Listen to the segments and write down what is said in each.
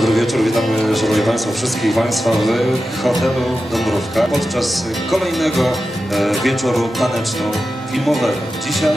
Dobry wieczór, witamy Szanowni Państwo, wszystkich Państwa w hotelu Dąbrówka podczas kolejnego e, wieczoru taneczno-filmowego. Dzisiaj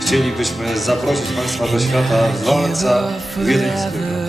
chcielibyśmy zaprosić Państwa do świata walca wiedeńskiego.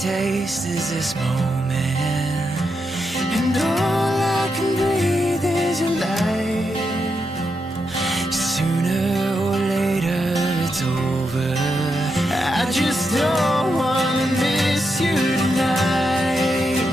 Taste is this moment And all I can breathe is your light Sooner or later it's over. I just don't wanna miss you tonight.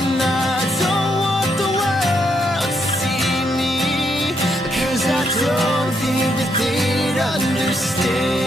And I don't want the world to see me. Cause I don't think that they'd understand.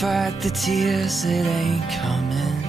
Fight the tears that ain't coming,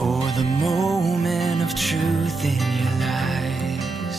or the moment of truth in your lies.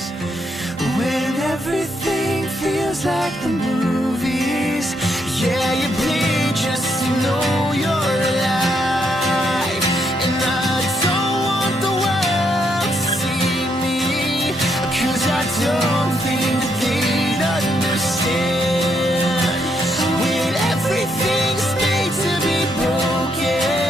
When everything feels like the movies, yeah, you bleed just to know you're alive. And I don't want the world to see me, cause I don't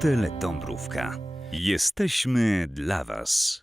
Hotel Dąbrówka. Jesteśmy dla Was.